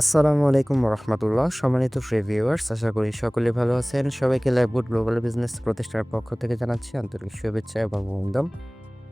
আসসালামু আলাইকুম রহমতুল্লাহ সম্মানিত রিভিউয়ার্স আশা করি সকলে ভালো আছেন। সবাইকে লাইভগুড গ্লোবাল বিজনেস প্রতিষ্ঠানের পক্ষ থেকে জানাচ্ছি আন্তরিক শুভেচ্ছা এবং অভিনন্দন।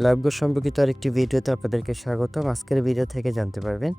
লাইভগুড সম্পর্কিত আরেকটি ভিডিওতে আপনাদেরকে স্বাগতম। আজকের ভিডিও থেকে জানতে পারবেন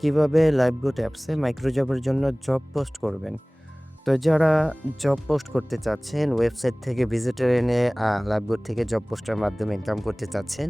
কীভাবে লাইভগুড অ্যাপসে মাইক্রোজবের জন্য জব পোস্ট করবেন। তো যারা জব পোস্ট করতে চাচ্ছেন ওয়েবসাইট থেকে ভিজিটার এনে লাইভগুড থেকে জব পোস্টের মাধ্যমে ইনকাম করতে চাচ্ছেন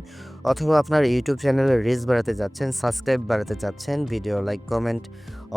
অথবা আপনার ইউটিউব চ্যানেলের রিচ বাড়াতে চাচ্ছেন সাবস্ক্রাইব বাড়াতে চাচ্ছেন ভিডিও লাইক কমেন্ট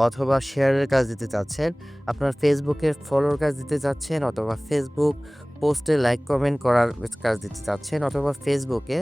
অথবা শেয়ারের কাজ দিতে চাচ্ছেন, আপনার ফেসবুকের ফলোর কাজ দিতে চাচ্ছেন, অথবা ফেসবুক পোস্টে লাইক কমেন্ট করার কাজ দিতে চাচ্ছেন, অথবা ফেসবুকে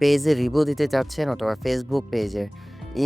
পেজে রিভিউ দিতে চাচ্ছেন, অথবা ফেসবুক পেজে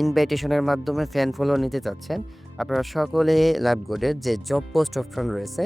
ইনভাইটেশনের মাধ্যমে ফ্যান ফলো নিতে চাচ্ছেন, আপনারা সকলে লাইভগুডের যে জব পোস্ট অপশন রয়েছে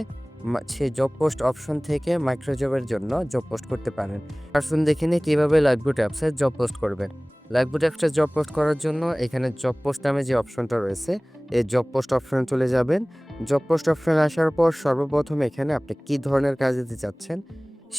সেই জব পোস্ট অপশন থেকে মাইক্রোজবের জন্য জব পোস্ট করতে পারেন। আসুন দেখে নিই কীভাবে লাইভগুড অ্যাপসে জব পোস্ট করবেন। লাইভগুড অ্যাপসে জব পোস্ট করার জন্য এখানে জব পোস্ট নামে যে অপশনটা রয়েছে, এই জব পোস্ট অপশনে চলে যাবেন। জব পোস্ট অপশনে আসার পর সর্বপ্রথম এখানে আপনি কী ধরনের কাজ দিতে চাচ্ছেন,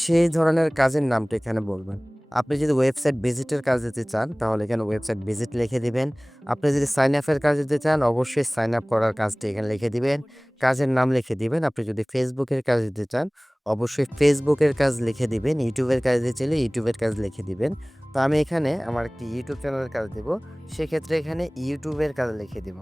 সেই ধরনের কাজের নামটা এখানে বলবেন। আপনি যদি ওয়েবসাইট ভিজিটের কাজ দিতে চান, তাহলে এখানে ওয়েবসাইট ভিজিট লিখে দিবেন। আপনি যদি সাইন আপের কাজ দিতে চান, অবশ্যই সাইন আপ করার কাজটি এখানে লিখে দিবেন। কাজের নাম লিখে দিবেন। আপনি যদি ফেসবুকের কাজ দিতে চান অবশ্যই ফেসবুকের কাজ লিখে দিবেন, ইউটিউবের কাজ চাইলে ইউটিউবের কাজ লিখে দিবেন। তো আমি এখানে আমার একটি ইউটিউব চ্যানেলের কাজ দেবো, সেক্ষেত্রে এখানে ইউটিউবের কাজ লিখে দিব।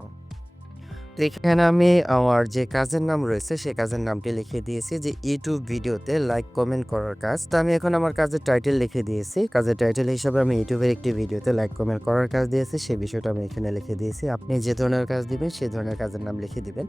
এখানে আমি আমার যে কাজের নাম রয়েছে সেই কাজের নামটি লিখে দিয়েছি যে ইউটিউব ভিডিওতে লাইক কমেন্ট করার কাজ। তো আমি এখন আমার কাজের টাইটেল লিখে দিয়েছি। কাজের টাইটেল হিসাবে আমি ইউটিউবের একটি ভিডিওতে লাইক কমেন্ট করার কাজ দিয়েছি। সেই বিষয়টা আমি এখানে লিখে দিয়েছি। আপনি যে ধরনের কাজ দিবেন সেই ধরনের কাজের নাম লিখে দিবেন।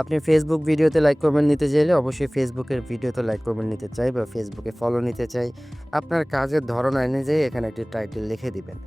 আপনি ফেসবুক ভিডিওতে লাইক কমেন্ট নিতে চাইলে অবশ্যই ফেসবুকের ভিডিওতে লাইক কমেন্ট নিতে চাই বা ফেসবুকে ফলো নিতে চাই। আপনার কাজের ধরন অনুযায়ী এখানে একটি টাইটেল লিখে দিবেন।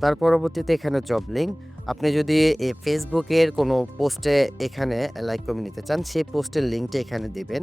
তার পরবর্তীতে এখানে জব লিঙ্ক আপনি যদি ফেসবুকের কোনো পোস্টে এখানে লাইক কমেন্ট নিতে চান, সেই পোস্টের লিঙ্কটা এখানে দিবেন।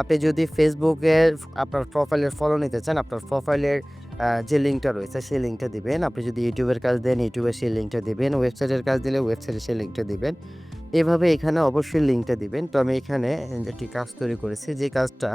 আপনি যদি ফেসবুকের আপনার প্রোফাইলের ফলো নিতে চান, আপনার প্রোফাইলের যে লিঙ্কটা রয়েছে, সেই লিঙ্কটা দিবেন। আপনি যদি ইউটিউবের কাজ দেন ইউটিউবের সেই লিঙ্কটা দিবেন। ওয়েবসাইটের কাজ দিলে ওয়েবসাইটের সেই লিঙ্কটা দিবেন। এভাবে এখানে অবশ্যই লিঙ্কটা দিবেন। তো আমি এখানে একটি কাজ তৈরি করেছি, যে কাজটা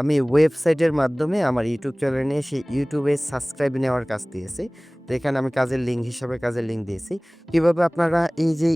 আমি ওয়েবসাইটের মাধ্যমে আমার ইউটিউব চ্যানেলে সেই ইউটিউবে সাবস্ক্রাইব নেওয়ার কাজ দিয়েছি। এখানে আমি কাজের লিঙ্ক হিসাবে কাজের লিঙ্ক দিয়েছি। কীভাবে আপনারা এই যে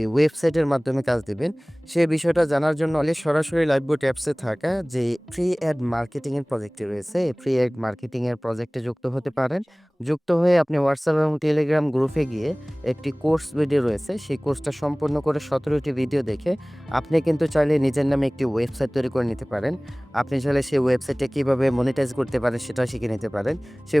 ওয়েবসাইটের মাধ্যমে কাজ দেবেন সেই বিষয়টা জানার জন্য হলে সরাসরি লাইভ লাইভবোট অ্যাপসে থাকা যে ফ্রি অ্যাড মার্কেটিংয়ের প্রজেক্টটি রয়েছে ফ্রি অ্যাড মার্কেটিংয়ের প্রজেক্টে যুক্ত হতে পারেন। যুক্ত হয়ে আপনি হোয়াটসঅ্যাপ এবং টেলিগ্রাম গ্রুপে গিয়ে একটি কোর্স ভিডিও রয়েছে, সেই কোর্সটা সম্পূর্ণ করে সতেরোটি ভিডিও দেখে আপনি কিন্তু চাইলে নিজের নামে একটি ওয়েবসাইট তৈরি করে নিতে পারেন। আপনি চাইলে সেই ওয়েবসাইটে কীভাবে মনিটাইজ করতে পারেন সেটা শিখে নিতে পারেন। সেই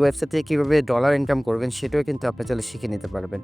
ওয়েবসাইটে কীভাবে ডলার ইনকাম করবেন সেটাও কিন্তু আপনি চাইলে শিখে নিতে পারবেন।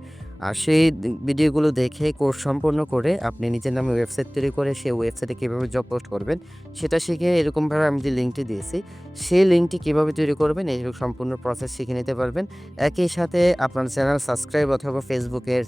আর সেই ভিডিওগুলো দেখে কোর্স সম্পন্ন করে আপনি নিজের নামে ওয়েবসাইট তৈরি করে সেই ওয়েবসাইটে কীভাবে জব পোস্ট করবেন, সেটা শিখে এরকমভাবে আমি যে লিঙ্কটি দিয়েছি, সেই লিঙ্কটি কীভাবে তৈরি করবেন, এই সম্পূর্ণ প্রসেস শিখে নিতে পারবেন। একই সাথে আপনার চ্যানেল সাবস্ক্রাইব অথবা ফেসবুকের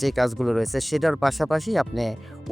যে কাজগুলো রয়েছে সেটার পাশাপাশি আপনি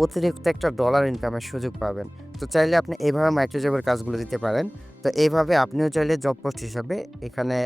অতিরিক্ত একটা ডলার ইনকামের সুযোগ পাবেন। তো চাইলে আপনি এইভাবে মাইক্রোজবের কাজগুলো দিতে পারেন। তো এইভাবে আপনিও চাইলে জব পোস্ট হিসাবে এখানে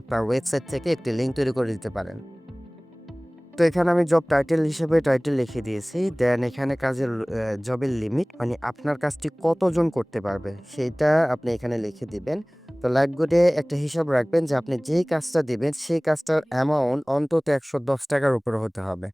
আপনার ওয়েবসাইট থেকে একটি লিঙ্ক তৈরি করে দিতে পারেন। তো এখানে আমি জব টাইটেল হিসেবে টাইটেল লিখে দিয়েছি। দেন এখানে কাজের জবের লিমিট মানে আপনার কাজটি কতজন করতে পারবে সেটা আপনি এখানে লিখে দিবেন। তো লাইকগুডে একটা হিসাব রাখবেন যে আপনি যেই কাজটা দিবেন, সেই কাজটার অ্যামাউন্ট অন্তত একশো দশ টাকার উপরে হতে হবে।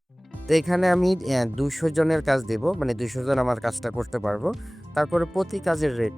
তো এখানে আমি দুশো জনের কাজ দেব মানে দুশো জন আমার কাজটা করতে পারব। তারপরে প্রতি কাজের রেট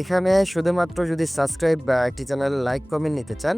এখানে শুধুমাত্র যদি সাবস্ক্রাইব বা একটি চ্যানেল লাইক কমেন্ট নিতে চান,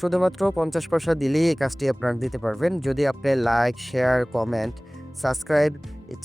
শুধুমাত্র পঞ্চাশ পয়সা দিলেই এই কাজটি আপনার দিতে পারবেন। যদি আপনি লাইক শেয়ার কমেন্ট সাবস্ক্রাইব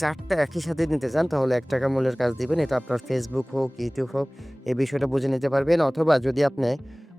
চারটা একই সাথে নিতে চান, তাহলে এক টাকা মূল্যের কাজ দিবেন। এটা আপনার ফেসবুক হোক ইউটিউব হোক, এই বিষয়টা বুঝে নিতে পারবেন। অথবা যদি আপনি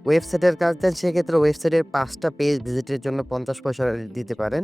ওয়েবসাইটের কাজ দেন, সেক্ষেত্রে ওয়েবসাইটের পাঁচটা পেজ ভিজিটের জন্য পঞ্চাশ পয়সা দিতে পারেন।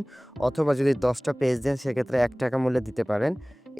অথবা যদি দশটা পেজ দেন, সেক্ষেত্রে এক টাকা মূল্যে দিতে পারেন।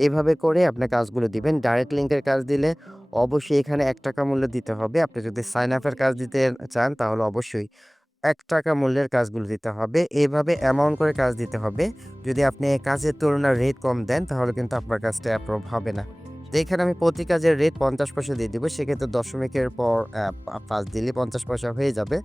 এভাবে করে আপনি কাজগুলো দিবেন। ডাইরেক্ট লিঙ্কের কাজ দিলে অবশ্যই এখানে এক টাকা মূল্য দিতে হবে। আপনি যদি সাইন আপের কাজ দিতে চান, তাহলে অবশ্যই এক টাকা মূল্যের কাজগুলো দিতে হবে। এভাবে অ্যামাউন্ট করে কাজ দিতে হবে। যদি আপনি কাজের তুলনায় রেট কম দেন, তাহলে কিন্তু আপনার কাজটা অ্যাপ্রুভ হবে না। যেখানে আমি প্রতি কাজের রেট পঞ্চাশ পয়সা দিয়ে দিব। সেক্ষেত্রে দশমিকের পর পাঁচ দিলে পঞ্চাশ পয়সা হয়ে যাবে।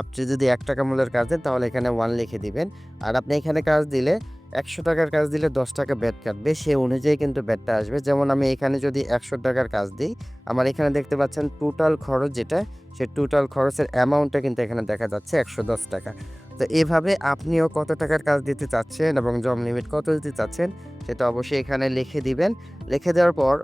আপনি যদি এক টাকা মূল্যের কাজ দেন, তাহলে এখানে ওয়ান লিখে দিবেন। আর আপনি এখানে কাজ দিলে একশো টাকার কাজ দিলে দশ টাকা ব্যাট কাটবে সে অনুযায়ী কিন্তু ব্যাটটা আসবে। যেমন আমি এখানে যদি একশো টাকার কাজ দিই, আমার এখানে দেখতে পাচ্ছেন টোটাল খরচ যেটা সে টোটাল খরচের অ্যামাউন্টটা কিন্তু এখানে দেখা যাচ্ছে একশো দশ টাকা। তো এভাবে আপনিও কত টাকার কাজ দিতে চাচ্ছেন এবং জব লিমিট কত দিতে চাচ্ছেন, সেটা অবশ্যই এখানে লিখে দিবেন। লিখে দেওয়ার পর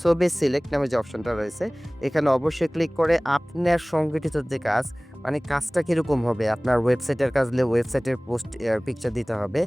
ছবি সিলেক্ট নামে যে অপশনটা রয়েছে, এখানে অবশ্যই ক্লিক করে আপনার সংগঠিত যে কাজ মানে কাজটা কীরকম হবে? আপনার ওয়েবসাইটের কাজ হলে ওয়েবসাইটের পোস্ট পিকচার দিতে হবে।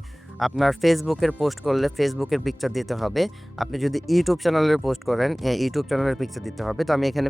আপনার ফেসবুকের পোস্ট করলে ফেসবুকের পিকচার দিতে হবে। আপনি যদি ইউটিউব চ্যানেলের পোস্ট করেন ইউটিউব চ্যানেলের পিকচার দিতে হবে। তো আমি এখানে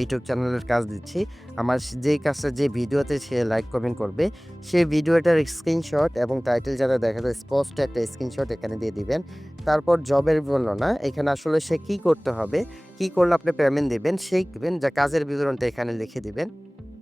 ইউটিউব চ্যানেলের কাজ দিচ্ছি। আমার যেই কাজটা, যে ভিডিওতে সে লাইক কমেন্ট করবে সেই ভিডিওটার স্ক্রিনশট এবং টাইটেল যারা দেখা যায়, স্পষ্ট একটা স্ক্রিনশট এখানে দিয়ে দিবেন। তারপর জবের বর্ণনা এখানে আসলে সে কি করতে হবে, কি করলে আপনি পেমেন্ট দিবেন, সেই যা কাজের বিবরণটা এখানে লিখে দিবেন।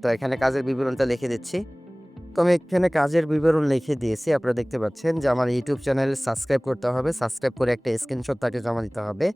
তো এখানে কাজের বিবরণটা লিখে দিচ্ছি। তো আমি এখানে কাজের বিবরণ লিখে দিয়েছি। আপনারা দেখতে পাচ্ছেন যে আমার ইউটিউব চ্যানেল সাবস্ক্রাইব করতে হবে। সাবস্ক্রাইব করে একটা স্ক্রিনশট তাকে জমা দিতে হবে।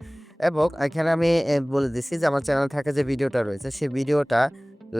এবং এখানে আমি বলে দিচ্ছি যে আমার চ্যানেল থাকে যে ভিডিওটা রয়েছে, সেই ভিডিওটা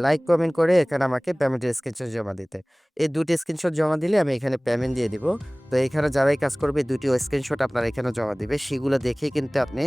লাইক কমেন্ট করে এখানে আমাকে পেমেন্টের স্ক্রিনশট জমা দিতে। এই দুটি স্ক্রিনশট জমা দিলে আমি এখানে পেমেন্ট দিয়ে দিব। তো এখানে যারাই কাজ করবে দুটি স্ক্রিনশট আপনার এখানে জমা দিবে। সেগুলো দেখে কিন্তু আপনি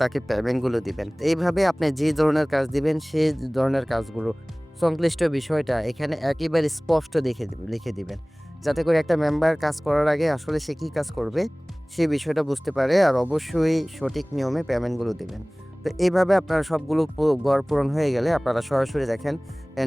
তাকে পেমেন্টগুলো দিবেন। এইভাবে আপনি যে ধরনের কাজ দিবেন সেই ধরনের কাজগুলো সংশ্লিষ্ট বিষয়টা এখানে একেবারে স্পষ্ট দেখে লিখে দিবেন। যাতে করে একটা মেম্বার কাজ করার আগে আসলে সে কী কাজ করবে সেই বিষয়টা বুঝতে পারে আর অবশ্যই সঠিক নিয়মে পেমেন্টগুলো দিবেন। তো এইভাবে আপনারা সবগুলো গড় পূরণ হয়ে গেলে আপনারা সরাসরি দেখেন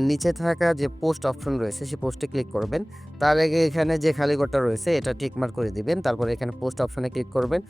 নিচে থাকা যে পোস্ট অপশন রয়েছে সেই পোস্টে ক্লিক করবেন। তার আগে এখানে যে খালি ঘরটা রয়েছে এটা টিক মার্ক করে দিবেন, তারপরে এখানে পোস্ট অপশনে ক্লিক করবেন।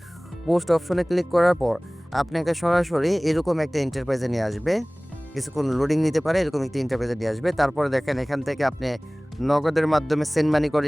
পোস্ট অপশনে ক্লিক করার পর আপনাকে সরাসরি এরকম একটা এন্টারপ্রাইজে নিয়ে আসবে। কিছুক্ষণ লোডিং নিতে পারে, এরকম একটি ইন্টারপ্রাইজে নিয়ে আসবে। তারপরে দেখেন, এখান থেকে আপনি নগদের মাধ্যমে সেন্ড মানি করে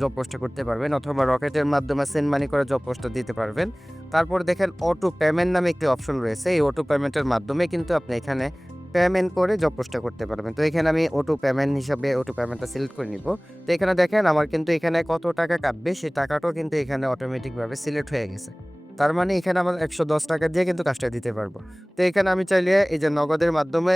জব পোস্টটা করতে পারবেন অথবা রকেটের মাধ্যমে সেন্ড মানি করে জব পোস্টটা দিতে পারবেন। তারপর দেখেন অটো পেমেন্ট নামে একটি অপশন রয়েছে। এই অটো পেমেন্টের মাধ্যমে কিন্তু আপনি এখানে পেমেন্ট করে জব পোস্টটা করতে পারবেন। তো এখানে আমি অটো পেমেন্ট হিসাবে অটো পেমেন্টটা সিলেক্ট করে নিব। তো এখানে দেখেন, আমার কিন্তু এখানে কত টাকা কাটবে, সেই টাকাটাও কিন্তু এখানে অটোমেটিকভাবে সিলেক্ট হয়ে গেছে। তার মানে এখানে আমার একশো দশ টাকা দিয়ে কিন্তু কাজটা দিতে পারব। তো এখানে আমি চাইলে এই যে নগদের মাধ্যমে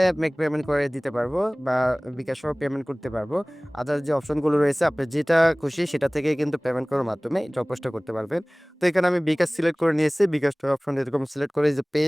মেক পেমেন্ট করে দিতে পারব বা বিকাশও পেমেন্ট করতে পারব। আদার যে অপশনগুলো রয়েছে, আপনি যেটা খুশি সেটা থেকে কিন্তু পেমেন্ট করার মাধ্যমে জব করতে পারবেন। তো এখানে আমি বিকাশ সিলেক্ট করে নিয়েছি। বিকাশটা অপশন এরকম সিলেক্ট করে যে পে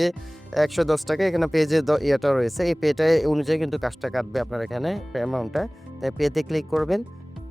একশো দশ টাকা, এখানে পে যে ইয়েটা রয়েছে, এই পেটা অনুযায়ী কিন্তু কাজটা কাটবে আপনার এখানে অ্যামাউন্টটা তাই পেতে ক্লিক করবেন।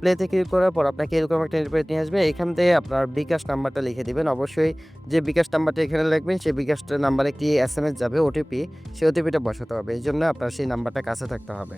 প্লেতে ক্লিক করার পর আপনাকে এরকম একটা ইন্টারপ্রেট নিয়ে আসবে। এখান থেকে আপনার বিকাশ নাম্বারটা লিখে দেবেন। অবশ্যই যে বিকাশ নাম্বারটা এখানে লিখবেন, সেই বিকাশ নাম্বারে একটি এস এম এস যাবে ওটিপি সেই ওটিপিটা বসাতে হবে। এই জন্য আপনার সেই নাম্বারটা কাছে থাকতে হবে।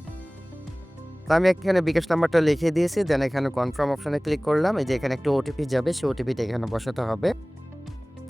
তো আমি এখানে বিকাশ নাম্বারটা লিখে দিয়েছি। দেন এখানে কনফার্ম অপশানে ক্লিক করলাম। এই যে এখানে একটা ওটিপি যাবে, সেই ওটিপিটা এখানে বসাতে হবে।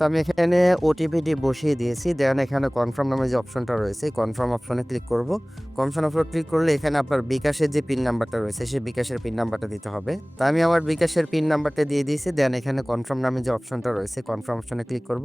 তো আমি এখানে ওটিপিটি বসিয়ে দিয়েছি। দেন এখানে কনফার্ম নামে যে অপশনটা রয়েছে কনফার্ম অপশনে ক্লিক করব। কনফার্ম অপশন ক্লিক করলে এখানে আপনার বিকাশের যে পিন নাম্বারটা রয়েছে, সেই বিকাশের পিন নাম্বারটা দিতে হবে। তা আমি আমার বিকাশের পিন নাম্বারটা দিয়ে দিয়েছি। দেন এখানে কনফার্ম নামে যে অপশনটা রয়েছে কনফার্ম অপশনে ক্লিক করব।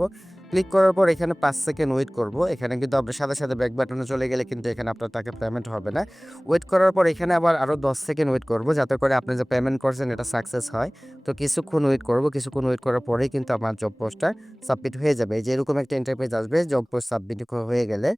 ক্লিক করার পর এখানে পাঁচ সেকেন্ড ওয়েট করব। এখানে কিন্তু আপনার সাথে সাথে ব্যাক বাটনে চলে গেলে কিন্তু এখানে আপনার তাকে পেমেন্ট হবে না। ওয়েট করার পর এখানে আবার আরও দশ সেকেন্ড ওয়েট করব যাতে করে আপনি যে পেমেন্ট করছেন এটা সাকসেস হয়। তো কিছুক্ষণ ওয়েট করব, কিছুক্ষণ ওয়েট করার পরেই কিন্তু আমার জব পোস্টটা সাবমিট হয়ে যাবে। যেরকম একটা ইন্টারপ্রাইজ আসবে জব পোস্ট সাবমিট হয়ে গেলে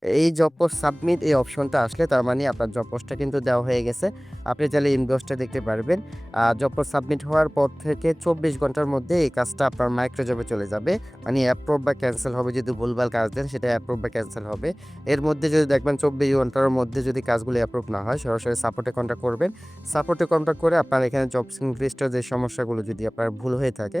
এই জব পোস্ট সাবমিট এই অপশনটা আসলে তার মানে আপনার জব পোস্টটা কিন্তু দেওয়া হয়ে গেছে। আপনি চাইলে ইনভয়েসটা দেখতে পারবেন। আর জব পোস্ট সাবমিট হওয়ার পর থেকে চব্বিশ ঘণ্টার মধ্যে এই কাজটা আপনার মাইক্রো জবে চলে যাবে। মানে অ্যাপ্রুভ বা ক্যান্সেল হবে যদি ভুলভাল কাজ দেন, সেটা অ্যাপ্রুভ বা ক্যান্সেল হবে। এর মধ্যে যদি দেখবেন চব্বিশ ঘণ্টার মধ্যে যদি কাজগুলো অ্যাপ্রুভ না হয়, সরাসরি সাপোর্টে কন্ট্যাক্ট করবেন। সাপোর্টে কন্ট্যাক্ট করে আপনার এখানে জব লিস্টের যে সমস্যাগুলো যদি আপনার ভুল হয়ে থাকে,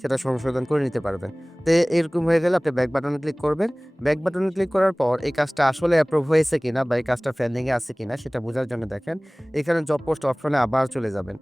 সেটা সংশোধন করে নিতে পারবেন। তো এরকম হয়ে গেলে আপনি ব্যাক বাটনে ক্লিক করবেন। ব্যাক বাটনে ক্লিক করার পর এই কাজটা আসলে অ্যাপ্রুভ হয়েছে কিনা বা এই কাজটা পেন্ডিংয়ে আছে কিনা সেটা বোঝার জন্য দেখেন, এখানে জব পোস্ট অপশনে আবার চলে যাবেন।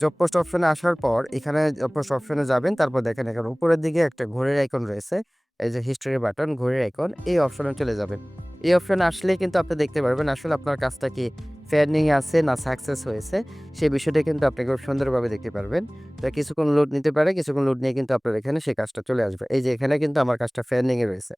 জব পোস্ট অপশনে আসার পর এখানে জব পোস্ট অপশনে যাবেন, তারপর দেখেন এখানে উপরের দিকে একটা ঘোরের আইকন রয়েছে, এই যে হিস্টোরি বাটন ঘোরের আইকন এই অপশনে চলে যাবেন। এই অপশনে আসলে কিন্তু আপনি দেখতে পারবেন আসলে আপনার কাজটা কি পেন্ডিং আছে না সাকসেস হয়েছে সেই বিষয়টা কিন্তু আপনি খুব সুন্দরভাবে দেখতে পারবেন। তো কিছুক্ষণ লোড নিতে পারে, কিছুক্ষণ লোড নিয়ে কিন্তু আপনার এখানে সেই কাজটা চলে আসবে। এই যে এখানে কিন্তু আমার কাজটা পেন্ডিংয়ে রয়েছে।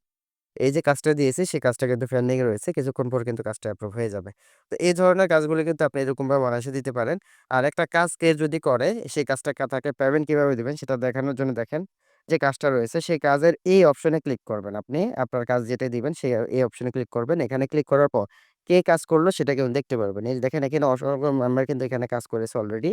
এই যে কাজটা দিয়েছি, সেই কাজটা কিন্তু পেন্ডিং রয়েছে। কিছুক্ষণ পর কিন্তু কাজটা অ্যাপ্রুভ হয়ে যাবে। তো এই ধরনের কাজগুলো কিন্তু আপনি এরকমভাবে অনায়াসে দিতে পারেন। আর একটা কাজ কে যদি করে, সেই কাজটা তাকে পেমেন্ট কীভাবে দেবেন সেটা দেখানোর জন্য দেখেন যে কাজটা রয়েছে, সেই কাজের এই অপশনে ক্লিক করবেন আপনি। আপনার কাজ যেটা দিবেন, সেই এই অপশনে ক্লিক করবেন। এখানে ক্লিক করার পর কে কাজ করল সেটা কিন্তু দেখতে পারবেন। এই দেখেন এখানে অসংখ্য মেম্বার কিন্তু এখানে কাজ করেছে অলরেডি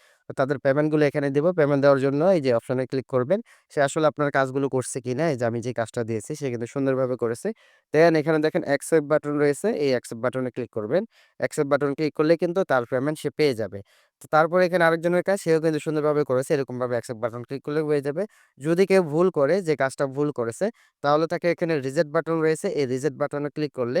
তাদের পেমেন্টগুলো এখানে দেব। পেমেন্ট দেওয়ার জন্য এই যে অপশানে ক্লিক করবেন। সে আসলে আপনার কাজগুলো করছে কিনা, এই যে আমি যে কাজটা দিয়েছি সে কিন্তু সুন্দরভাবে করেছে। দেন এখানে দেখেন অ্যাকসেপ্ট বাটন রয়েছে। এই অ্যাকসেপ্ট বাটনে ক্লিক করবেন। অ্যাকসেপ্ট বাটন ক্লিক করলে কিন্তু তার পেমেন্ট সে পেয়ে যাবে। তো তারপরে এখানে আরেকজনের কাজ সেও কিন্তু সুন্দরভাবে করেছে। এরকমভাবে অ্যাকসেপ্ট বাটন ক্লিক করলে হয়ে যাবে। যদি কেউ ভুল করে যে কাজটা ভুল করেছে, তাহলে তাকে এখানে রিজেক্ট বাটন রয়েছে। এই রিজেক্ট বাটনে ক্লিক করলে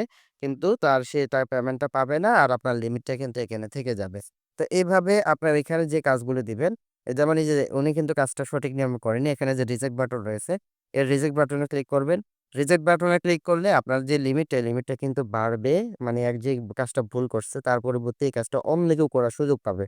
কিন্তু তার সে তার পেমেন্টটা পাবে না। আর আপনার লিমিটটা কিন্তু এখানে থেকে যাবে। তো এইভাবে আপনার এখানে যে কাজগুলো দিবেন, যেমন এই যে উনি কিন্তু কাজটা সঠিক নিয়মে করেনি। এখানে যে রিজেক্ট বাটন রয়েছে, এর রিজেক্ট বাটনে ক্লিক করবেন। রিজেক্ট বাটনে ক্লিক করলে আপনার যে লিমিট লিমিটটা কিন্তু বাড়বে। মানে এক যে কাজটা ভুল করছে, তার পরবর্তী এই কাজটা অন্য কেউ করার সুযোগ পাবে।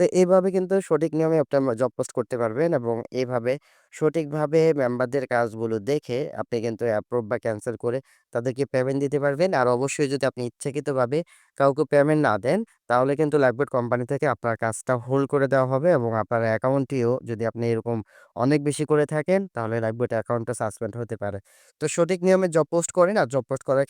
তো এভাবে কিন্তু সঠিক নিয়মে আপনি জব পোস্ট করতে পারবেন এবং এভাবে সঠিকভাবে মেম্বারদের কাজগুলো দেখে আপনি কিন্তু অ্যাপ্রুভ বা ক্যান্সেল করে তাদেরকে পেমেন্ট দিতে পারবেন। আর অবশ্যই যদি আপনি ইচ্ছাকৃতভাবে কাউকে পেমেন্ট না দেন, তাহলে কিন্তু লাইফবোট কোম্পানি থেকে আপনার কাজটা হোল্ড করে দেওয়া হবে এবং আপনার অ্যাকাউন্টটিও যদি আপনি এরকম অনেক বেশি করে থাকেন, তাহলে লাইফবোট অ্যাকাউন্টটা সাসপেন্ড হতে পারে। তো সঠিক নিয়মে জব পোস্ট করেন আর জব পোস্ট করার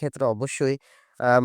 ক্ষেত্রে অবশ্যই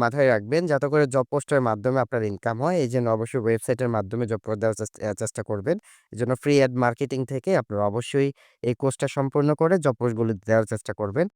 মাথায় রাখবেন যাতে করে জব পোস্টের মাধ্যমে আপনার ইনকাম হয়। এই জন্য অবশ্যই ওয়েবসাইটের মাধ্যমে জব পোস্ট দেওয়ার চেষ্টা করবেন। এই জন্য ফ্রি অ্যাড মার্কেটিং থেকে আপনারা অবশ্যই এই কোর্সটা সম্পূর্ণ করে জব পোস্টগুলো দেওয়ার চেষ্টা করবেন।